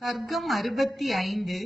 சர்க்கம் அறுபத்தி ஐந்து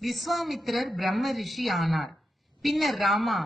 விஸ்வாமித்திரர் பிரம்ம ரிஷி ஆனார். பின்னர் ராமா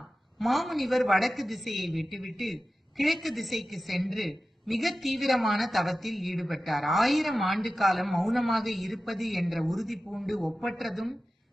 மாமுனிவர் வடக்கு திசையை விட்டுவிட்டு கிழக்கு திசைக்கு சென்று மிக தீவிரமான தவத்தில் ஈடுபட்டார். ஆயிரம் ஆண்டு காலம் மௌனமாக இருப்பது என்ற உறுதி பூண்டு ஒப்பற்றதும்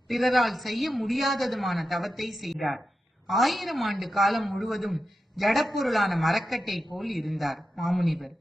பிறரால் செய்ய முடியாததுமான தவத்தை செய்தார். ஆயிரம் ஆண்டு காலம் முழுவதும் ஜடப்பொருளான மரக்கட்டை போல் இருந்தார் மாமுனிவர்.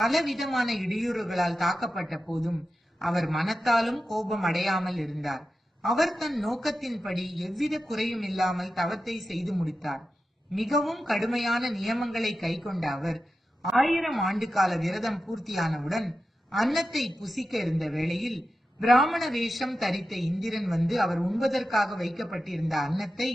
பலவிதமான இடையூறுகளால் தாக்கப்பட்ட போதும் அவர் மனத்தாலும் கோபம் அடையாமல் இருந்தார். அவர் தன் நோக்கத்தின்படி எவ்வித குறையும் இல்லாமல் தவத்தை செய்து முடித்தார். மிகவும் கடுமையான நியமங்களை கைக்கொண்ட அவர் ஆயிரம் ஆண்டு கால விரதம் பூர்த்தியானவுடன் அன்னத்தை புசிக்க இருந்த வேளையில் பிராமண வேஷம் தரித்த இந்திரன் வந்து அவர் உண்பதற்காக வைக்கப்பட்டிருந்த அன்னத்தை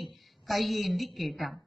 கையேந்தி கேட்டான்.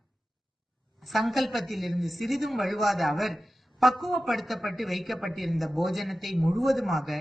சங்கல்பத்திலிருந்து சிறிதும் வழுவாத அவர் பக்குவப்படுத்தப்பட்டு வைக்கப்பட்டிருந்த போஜனத்தை முழுவதுமாக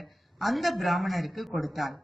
அந்த பிராமணருக்கு கொடுத்தாள்.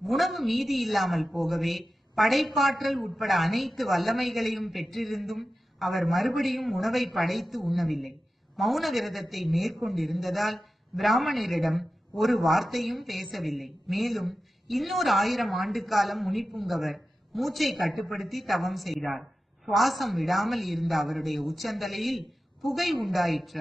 உணவு மீதி இல்லாமல் போகவே படைப்பாற்றல் உட்பட அனைத்து வல்லமைகளையும் பெற்றிருந்தும் அவர் மறுபடியும் உணவை படைத்து உண்ணவில்லை. மௌன விரதத்தை மேற்கொண்டிருந்ததால் பிராமணரிடம் ஒரு வார்த்தையும் பேசவில்லை. மேலும் இன்னொரு ஆயிரம் ஆண்டு காலம் முனிப்புங்கவர் மூச்சை கட்டுப்படுத்தி தவம் செய்தார். சுவாசம் விடாமல் இருந்த அவருடைய உச்சந்தலையில் புகை உண்டாயிற்று.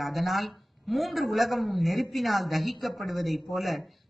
அதனால் மூன்று உலகமும் நெருப்பினால் தகிக்கப்படுவதைப் போல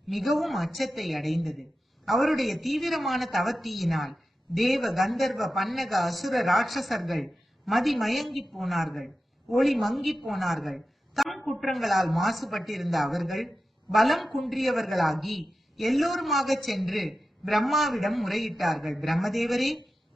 மிகவும் அச்சத்தை அடைந்தது. அவருடைய தீவிரமான தவத்தீயினால் தேவ கந்தர்வ பன்னக அசுர ராட்சசர்கள் மதி மயங்கி போனார்கள். ஒளி மங்கி போனார்கள். தம் குற்றங்களால் மாசுபட்டிருந்த அவர்கள் பலம் குன்றியவர்களாகி எல்லோருமாக சென்று பிரம்மாவிடம் முறையிட்டார்கள். பிரம்மதேவரே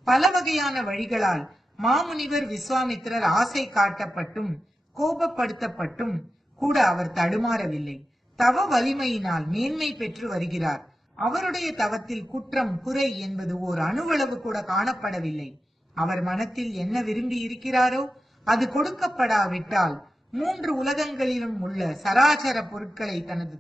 பல வகையான வழிகளால் மாமுனிவர் விஸ்வாமித்திரர் ஆசை காட்டப்பட்டும் கோபப்படுத்தப்பட்டும் கூட அவர் தடுமாறவில்லை. தவ வலிமையினால் மேன்மை பெற்று வருகிறார். அவருடைய தவத்தில் குற்றம் குறை என்பது ஓர் அணுவளவு கூட காணப்படவில்லை. அவர் மனத்தில் என்ன விரும்பி இருக்கிறாரோ அது கொடுக்கப்படாவிட்டால் மூன்று உலகங்களிலும் உள்ள சராசர பொருட்களை தனது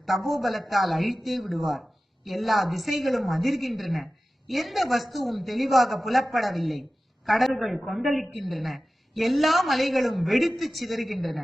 தபோபலத்தால் அழித்தே விடுவார். எல்லா திசைகளும் அதிர்கின்றன. எந்த வஸ்துவும் தெளிவாக புலப்படவில்லை. கடல்கள் கொந்தளிக்கின்றன. எல்லா மலைகளும் வெடித்து சிதறுகின்றன.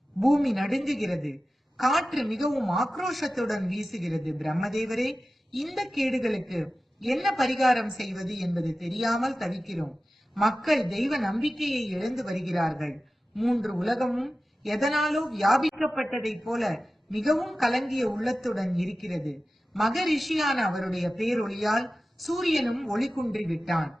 பூமி நடுங்குகிறது. காற்று மிகவும் ஆக்ரோஷத்துடன் வீசுகிறது. பிரம்மதேவரே இந்த கேடுகளுக்கு என்ன பரிகாரம் செய்வது என்பது தெரியாமல் தவிக்கிறோம். மக்கள் தெய்வ நம்பிக்கையை இழந்து வருகிறார்கள். மூன்று உலகமும் எதனாலோ வியாபிக்கப்பட்டதைப் போல மிகவும் கலங்கிய உள்ளத்துடன் இருக்கிறது. மகரிஷியான அவருடைய பேரொளியால் சூரியனும் ஒளி குன்றி விட்டான்.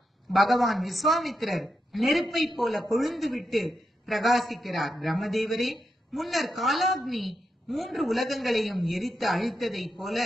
பகவான் விஸ்வாமித்திரர் நெருப்பை போல கொழுந்து விட்டு பிரகாசிக்கிறார். பிரம்மதேவரே முன்னர் காலாக்னி மூன்று உலகங்களையும் எரித்து அழித்ததைப் போல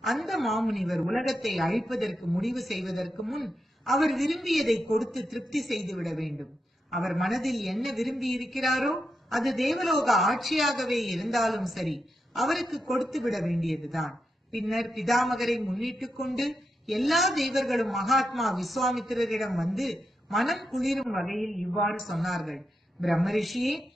அந்த மாமுனிவர் உலகத்தை அழிப்பதற்கு முடிவு செய்வதற்கு முன் அவர் விரும்பியதை கொடுத்து திருப்தி செய்துவிட வேண்டும். அவர் மனதில் என்ன விரும்பி இருக்கிறாரோ அது தேவலோக ஆட்சியாகவே இருந்தாலும் சரி அவருக்கு கொடுத்து விட வேண்டியதுதான். பின்னர் பிதாமகரை முன்னிட்டுக் கொண்டு எல்லா தெய்வர்களும் மகாத்மா விஸ்வாமித்திரரிடம் வந்து மனம் குளிரும் வகையில் இவ்வாறு சொன்னார்கள். பிரம்மரிஷியே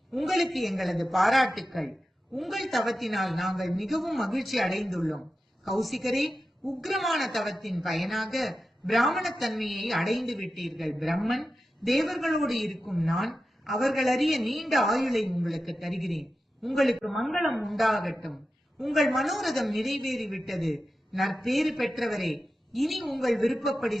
உங்களுக்கு எங்களது பாராட்டுக்கள். உங்கள் தவத்தினால் நாங்கள் மிகவும் மகிழ்ச்சி அடைந்துள்ளோம். கௌசிகரே உக்ரமான தவத்தின் பயனாக பிராமணத்தன்மையை அடைந்து விட்டீர்கள் பிரம்மன். தேவர்களோடு இருக்கும் நான் அவர்கள் அறிய நீண்ட ஆயுளை உங்களுக்கு தருகிறேன். உங்களுக்கு மங்களம் உண்டாகட்டும். உங்கள் மனோரதம் நிறைவேறி விட்டது நற்பேறு பெற்றவரே இனி உங்கள் விருப்பப்படி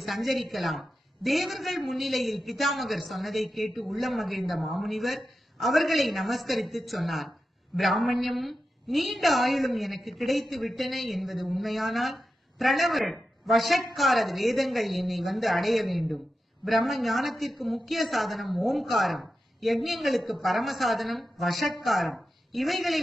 சஞ்சரிக்கலாம். தேவர்கள் முன்னிலையில் பிதாமகர் சொன்னதை கேட்டு உள்ளம் மகிழ்ந்த மாமுனிவர் அவர்களை நமஸ்கரித்து சொன்னார். பிராமணியமும் நீண்ட ஆயுளும் எனக்கு கிடைத்து விட்டன என்பது உண்மையானால் பிரணவர் வஷட்கார வேதங்கள் என்னை வந்து அடைய வேண்டும். பிரம்ம ஞானத்திற்கு முக்கிய சாதனம் ஓம்காரம் யஜ்யங்களுக்கு பரமசாதனம் வஷட்காரம் இவைகளை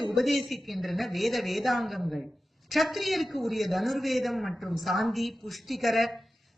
உபதேசிக்கின்றன வேத வேதாங்கங்கள். சத்திரியருக்கு உரிய தனுர்வேதம் மற்றும் சாந்தி புஷ்டிகர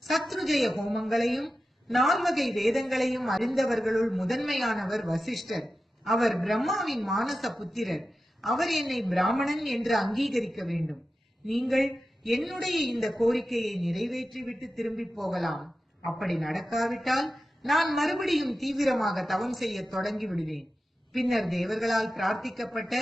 சத்ருஜய ஹோமங்களையும் நால்வகை வேதங்களையும் அறிந்தவர்களுள் முதன்மையானவர் வசிஷ்டர். அவர் பிரம்மாவின் மானச புத்திரர். அவர் என்னை பிராமணன் என்று அங்கீகரிக்க வேண்டும். நீங்கள் என்னுடைய இந்த கோரிக்கையை நிறைவேற்றிவிட்டு திரும்பி போகலாம். அப்படி நடக்காவிட்டால் நான் மறுபடியும் தீவிரமாக தவம் செய்ய தொடங்கி விடுவேன் பின்னர் தேவர்களால் பிரார்த்திக்கப்பட்ட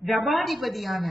ஜபாதிபதியான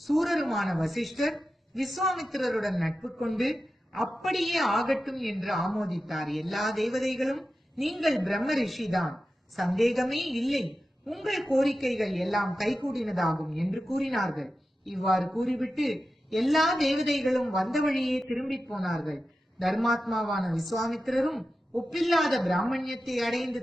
சூரருமான வசிஷ்டர் விஸ்வாமித்திரருடன் நட்பு கொண்டு அப்படியே ஆகட்டும் என்று ஆமோதித்தார். எல்லா தேவதைகளும் நீங்கள் பிரம்ம ரிஷிதான். சந்தேகமே இல்லை. உங்கள் கோரிக்கைகள் எல்லாம் கைகூடினதாகும் என்று கூறினார்கள். இவ்வாறு கூறிவிட்டு எல்லா தேவதைகளும் வந்த வழியே திரும்பி போனார்கள். தர்மாத்மாவான விஸ்வாமித்திரரும் ஒப்பில்லாத பிராமணியத்தை அடைந்து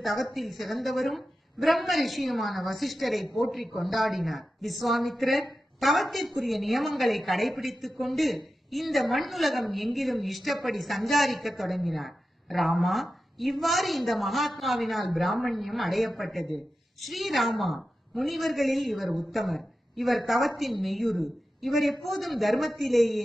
தவத்தில் சிறந்தவரும் பிரம்ம ரிஷியுமான வசிஷ்டரை போற்றி கொண்டாடினார். விஸ்வாமித்திரர் தவத்திற்குரிய நியமங்களை கடைபிடித்துக் கொண்டு இந்த மண்ணுலகம் எங்கிலும் இஷ்டப்படி சஞ்சாரிக்க தொடங்கினார். ராமா இவ்வாறு இந்த மகாத்மாவினால் பிராமணியம் அடையப்பட்டது. ஸ்ரீராமா முனிவர்களில் இவர் உத்தமர். இவர் தவத்தின் மெய்யுரு இவர் எப்போதும் தர்மத்திலேயே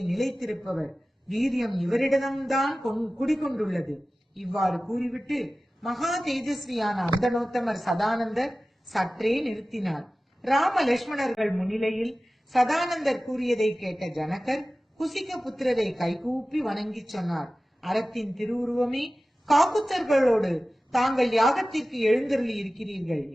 நிலைத்திருப்பவர். வீரியம் இவரிடம்தான் குடிகொண்டுள்ளது. இவ்வாறு கூறிவிட்டு மகா தேஜஸ்வியான அந்தனோத்தமர் சதானந்தர் சற்றே நிறுத்தினார். ராம லட்சுமணர்கள் முன்னிலையில் சதானந்தர் கூறியதை கேட்ட ஜனகர் குசிக புத்திரரை கைகூப்பி வணங்கிச் சொன்னார். அறத்தின் திருவுருவமே காக்குத்தர்களோடு தாங்கள் யாகத்திற்கு எழுந்தருளி இருக்கிறீர்கள்.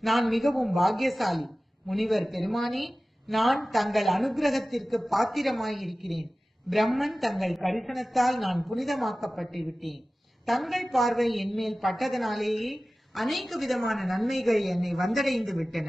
நான் மிகவும் பாக்கியசாலி. முனிவர் பெருமானே நான் தங்கள் அனுகிரகத்திற்கு பாத்திரமாய் இருக்கிறேன். பிரம்மன் தங்கள் கரிசனத்தால் நான் புனிதமாக்கப்பட்டு விட்டேன். தங்கள் பார்வை என்மேல் பட்டதனாலேயே அநேக விதமான நன்மைகள் என்னை வந்தடைந்து விட்டன.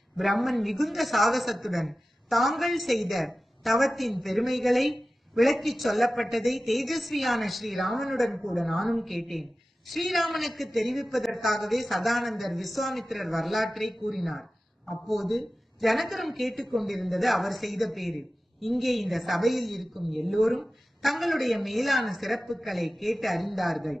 பிரம்மன் மிகுந்த சாகசத்துடன் தாங்கள் செய்த தவத்தின் பெருமைகளை விளக்கி சொல்லப்பட்டதை தேஜஸ்வியான ஸ்ரீராமனுடன் கூட நானும் கேட்டேன். ஸ்ரீராமனுக்கு தெரிவிப்பதற்காகவே சதானந்தர் விஸ்வாமித்திரர் வரலாற்றை கூறினார். அப்போது ஜனகரம் கேட்டுக்கொண்டிருந்தது அவர் செய்த பேரு இங்கே இந்த சபையில் இருக்கும் எல்லோரும் தங்களுடைய மேலான சிறப்புகளை கேட்டு அறிந்தார்கள்.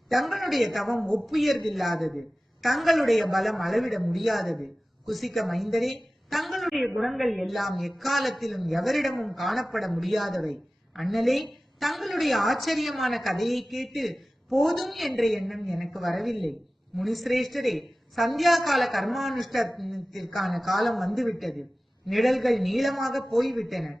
தங்களுடைய தவம் ஒப்புயர்வில்லாதது. தங்களுடைய பலம் அளவிட முடியாதது. குசிக்க மைந்தரே தங்களுடைய குணங்கள் எல்லாம் எக்காலத்திலும் எவரிடமும் காணப்பட முடியாதவை. அண்ணலே தங்களுடைய ஆச்சரியமான கதையை கேட்டு போதும் என்ற எண்ணம் எனக்கு வரவில்லை. முனிசிரேஷ்டரே சந்தியா கால கர்மானுஷ்டத்திற்கான காலம் வந்துவிட்டது. நிழல்கள் நீளமாக போய்விட்டன.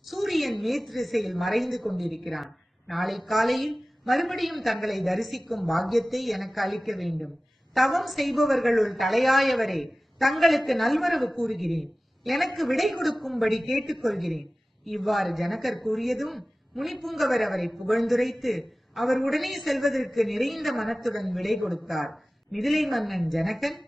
சூரியன் மேத்திசையில் மறைந்து கொண்டிருக்கிறான். நாளை காலையில் மறுபடியும் தங்களை தரிசிக்கும் பாக்கியத்தை எனக்கு அளிக்க வேண்டும். தவம் செய்பவர்களுள் தலையாயவரே தங்களுக்கு நல்வரவு கூறுகிறேன். எனக்கு விடை கொடுக்கும்படி கேட்டுக்கொள்கிறேன். இவ்வாறு ஜனகர் கூறியதும் முனிப்புங்கவர் அவரை புகழ்ந்துரைத்து அவர் உடனே செல்வதற்கு நிறைந்த மனத்துடன் விடை கொடுத்தார். மிதிலை மன்னன் ஜனகன்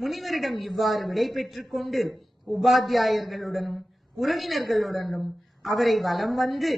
முனிவரிடம் இவ்வாறு விடை பெற்றுக் கொண்டு உபாத்தியாயர்களுடனும் உறவினர்களுடனும் அவரை வலம் வந்து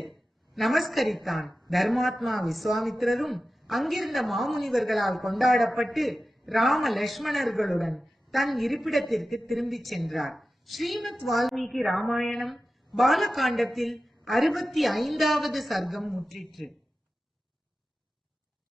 நமஸ்கரித்தான். தர்மாத்மா விஸ்வாமித்திரரும் அங்கிருந்த மாமுனிவர்களால் கொண்டாடப்பட்டு ராம லட்சுமணர்களுடன் தன் இருப்பிடத்திற்கு திரும்பிச் சென்றார். ஸ்ரீமத் வால்மீகி ராமாயணம் பாலகாண்டத்தில் அறுபத்தி ஐந்தாவது சர்க்கம் முற்றிற்று.